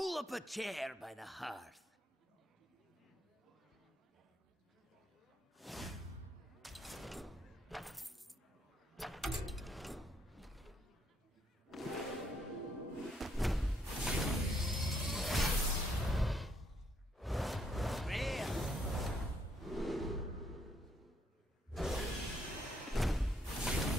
Pull up a chair by the hearth.